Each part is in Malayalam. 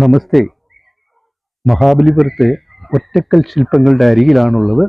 നമസ്തേ. മഹാബലിപുരത്തെ ഒറ്റക്കൽ ശില്പങ്ങളുടെ അരികിലാണുള്ളത്.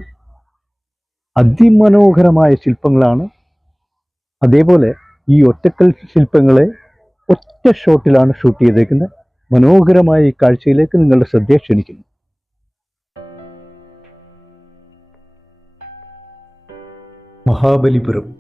അതിമനോഹരമായ ശില്പങ്ങളാണ്. അതേപോലെ ഈ ഒറ്റക്കൽ ശില്പങ്ങളെ ഒറ്റ ഷോട്ടിലാണ് ഷൂട്ട് ചെയ്തേക്കുന്നത്. മനോഹരമായ ഈ കാഴ്ചയിലേക്ക് നിങ്ങളുടെ ശ്രദ്ധയെ ക്ഷണിക്കുന്നു. മഹാബലിപുരം.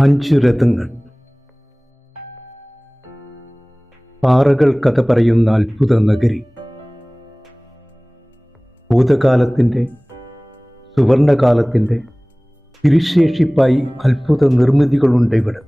അഞ്ച് രഥങ്ങൾ. പാറകൾ കഥ പറയുന്ന അത്ഭുത നഗരി. ഭൂതകാലത്തിന്റെ സുവർണകാലത്തിന്റെ തിരുശേഷിപ്പായി അത്ഭുത നിർമ്മിതികളുണ്ട് ഇവിടെ.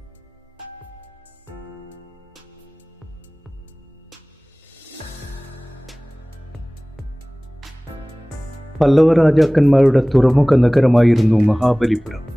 പല്ലവ രാജാക്കന്മാരുടെ തുറമുഖ നഗരമായിരുന്നു മഹാബലിപുരം.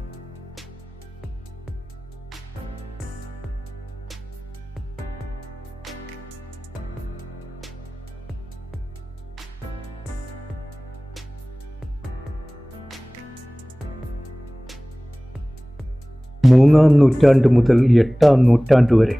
മൂന്നാം നൂറ്റാണ്ട് മുതൽ എട്ടാം നൂറ്റാണ്ട് വരെ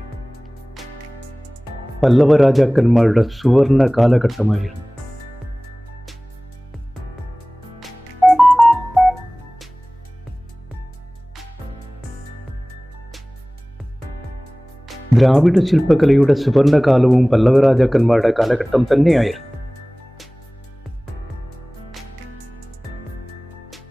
പല്ലവ രാജാക്കന്മാരുടെ സുവർണ കാലഘട്ടമായിരുന്നു. ദ്രാവിഡ ശില്പകലയുടെ സുവർണകാലവും പല്ലവരാജാക്കന്മാരുടെ കാലഘട്ടം തന്നെയായിരുന്നു.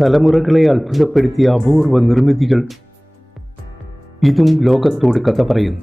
തലമുറകളെ അത്ഭുതപ്പെടുത്തിയ അപൂർവ നിർമ്മിതികൾ ഇതും ലോകത്തോട് കഥ പറയുന്നു.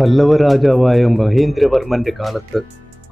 പല്ലവ രാജാവായ മഹേന്ദ്രവർമ്മന്റെ കാലത്ത്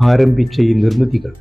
ആരംഭിച്ച ഈ നിർമ്മിതികൾ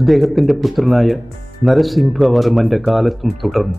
അദ്ദേഹത്തിന്റെ പുത്രനായ നരസിംഹവർമ്മന്റെ കാലത്തും തുടർന്നു.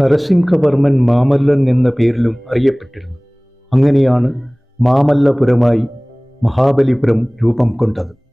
നരസിംഹവർമ്മൻ മാമല്ലൻ എന്ന പേരിലും അറിയപ്പെട്ടിരുന്നു. അങ്ങനെയാണ് മാമല്ലപുരമായി മഹാബലിപുരം രൂപം കൊണ്ടത്.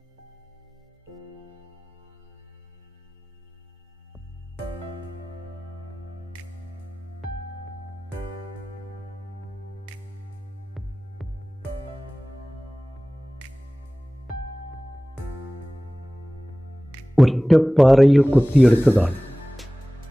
ഒറ്റപ്പാറയിൽ കൊത്തിയെടുത്തതാണ്.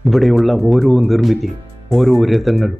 ഇവിടെയുള്ള ഓരോ നിർമ്മിതി ഓരോ രഥങ്ങളും.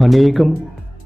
അനേകം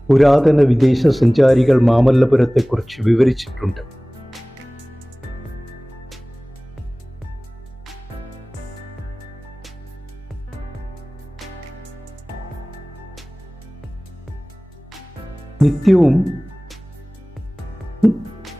പുരാതന വിദേശ സഞ്ചാരികൾ മാമല്ലപുരത്തെക്കുറിച്ച് വിവരിച്ചിട്ടുണ്ട്. നിത്യവും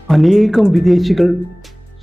അനേകം വിദേശികൾ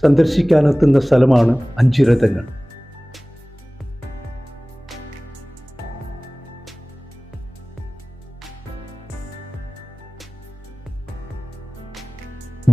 സന്ദർശിക്കാനെത്തുന്ന സ്ഥലമാണ് അഞ്ചുരഥങ്ങൾ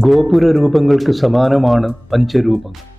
ഗോപുര രൂപങ്ങൾക്ക് സമാനമാണ് പഞ്ചരൂപങ്ങൾ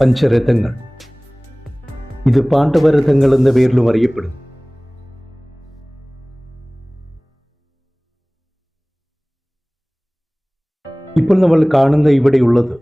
പഞ്ചരഥങ്ങൾ. ഇത് പാണ്ഡവരഥങ്ങൾ എന്ന പേരിലും അറിയപ്പെടുന്നു. ഇപ്പോൾ നമ്മൾ കാണുന്ന ഇവിടെയുള്ളത്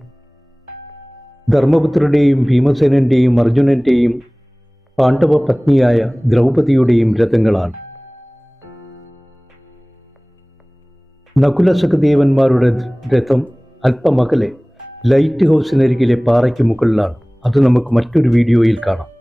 ധർമ്മപുത്രരുടെയും ഭീമസേനന്റെയും അർജുനന്റെയും പാണ്ഡവ പത്നിയായ ദ്രൗപദിയുടെയും രഥങ്ങളാണ്. നകുല സഹദേവന്മാരുടെ രഥം അല്പമകലെ ലൈറ്റ് ഹൗസിനരികിലെ പാറയ്ക്ക് മുകളിലാണ്. അത് നമുക്ക് മറ്റൊരു വീഡിയോയിൽ കാണാം.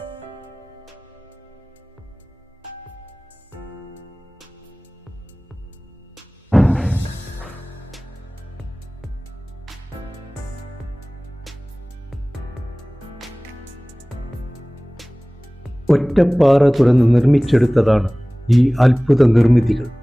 ഒറ്റപ്പാറ തുറന്ന് നിർമ്മിച്ചെടുത്തതാണ് ഈ അത്ഭുത നിർമ്മിതികൾ.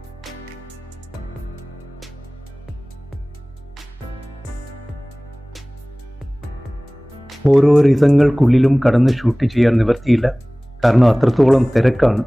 ഓരോ രഥങ്ങൾക്കുള്ളിലും കടന്ന് ഷൂട്ട് ചെയ്യാൻ നിവർത്തിയില്ല കാരണം അത്രത്തോളം തിരക്കാണ്.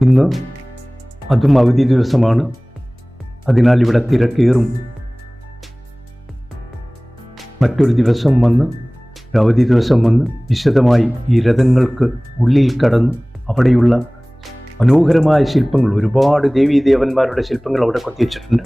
ഇന്ന് അതും അവധി ദിവസമാണ്. അതിനാൽ ഇവിടെ തിരക്കേറും. മറ്റൊരു ദിവസം വന്ന് അവധി ദിവസം വന്ന് വിശദമായി ഈ രഥങ്ങൾക്ക് ഉള്ളിൽ കടന്ന് അവിടെയുള്ള മനോഹരമായ ശില്പങ്ങൾ ഒരുപാട് ദേവീ ദേവന്മാരുടെ ശില്പങ്ങൾ അവിടെ കൊത്തിവെച്ചിട്ടുണ്ട്.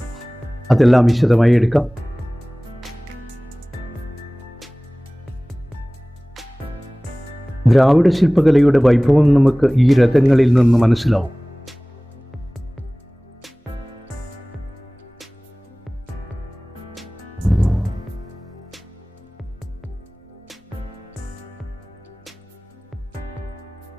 അതെല്ലാം വിശദമായി എടുക്കാം. ദ്രാവിഡ ശില്പകലയുടെ വൈഭവം നമുക്ക് ഈ രഥങ്ങളിൽ നിന്ന് മനസ്സിലാവും.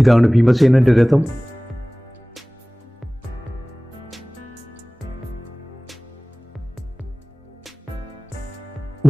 ഇതാണ് ഭീമസേനന്റെ രഥം.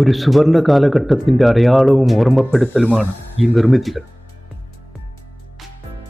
ഒരു സുവർണ കാലഘട്ടത്തിന്റെ അടയാളവും ഓർമ്മപ്പെടുത്തലുമാണ് ഈ നിർമ്മിതികൾ.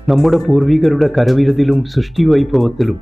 നമ്മുടെ പൂർവികരുടെ കരവിരുതിലും സൃഷ്ടി വൈഭവത്തിലും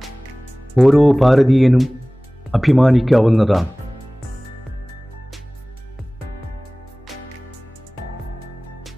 ഓരോ ഭാരതീയനും അഭിമാനിക്കാവുന്നതാണ്.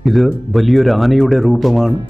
ഇത് വലിയൊരു ആനയുടെ രൂപമാണ്.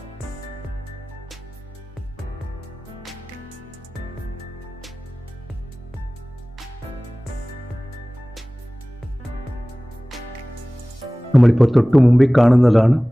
നമ്മളിപ്പോൾ തൊട്ടു മുമ്പിൽ കാണുന്നതാണ്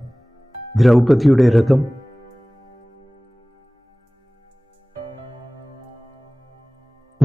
ദ്രൗപതിയുടെ രഥം.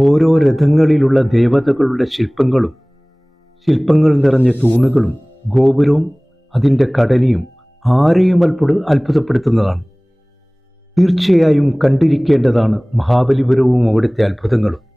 ഓരോ രഥങ്ങളിലുള്ള ദേവതകളുടെ ശില്പങ്ങളും ശില്പങ്ങൾ നിറഞ്ഞ തൂണുകളും ഗോപുരവും അതിന്റെ ഘടനയും ആരെയും അത്ഭുത അത്ഭുതപ്പെടുത്തുന്നതാണ്. തീർച്ചയായും കണ്ടിരിക്കേണ്ടതാണ് മഹാബലിപുരവും അവിടുത്തെ അത്ഭുതങ്ങളും.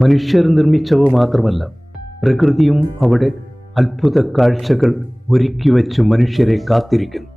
മനുഷ്യർ നിർമ്മിച്ചവ മാത്രമല്ല പ്രകൃതിയും അവിടെ അത്ഭുത കാഴ്ചകൾ ഒരുക്കി വച്ച് മനുഷ്യരെ കാത്തിരിക്കുന്നു.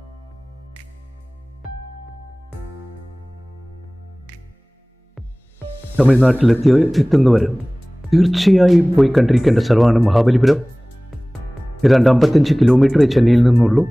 തമിഴ്നാട്ടിലെത്തി എത്തുന്നവർ തീർച്ചയായും പോയി കണ്ടിരിക്കേണ്ട സ്ഥലമാണ് മഹാബലിപുരം. ഏതാണ്ട് അമ്പത്തഞ്ച് കിലോമീറ്റർ ചെന്നൈയിൽ നിന്നുള്ളൂ.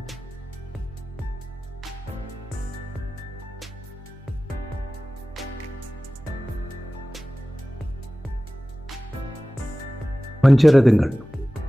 പഞ്ചരഥങ്ങൾ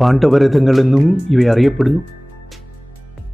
പാണ്ഡവരഥങ്ങൾ എന്നും ഇവ അറിയപ്പെടുന്നു.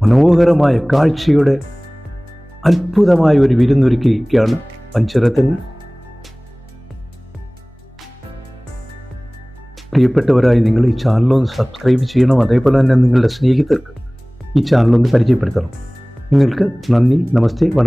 മനോഹരമായ കാഴ്ചയുടെ അത്ഭുതമായ ഒരു വിരുന്നൊരുക്കിയിരിക്കുകയാണ് പഞ്ചരഥങ്ങൾ. പ്രിയപ്പെട്ടവരായി നിങ്ങൾ ഈ ചാനലൊന്ന് സബ്സ്ക്രൈബ് ചെയ്യണം. അതേപോലെ തന്നെ നിങ്ങളുടെ സ്നേഹിതർക്ക് ഈ ചാനലൊന്ന് പരിചയപ്പെടുത്തണം. നിങ്ങൾക്ക് നന്ദി നമസ്തേ വണക്കം.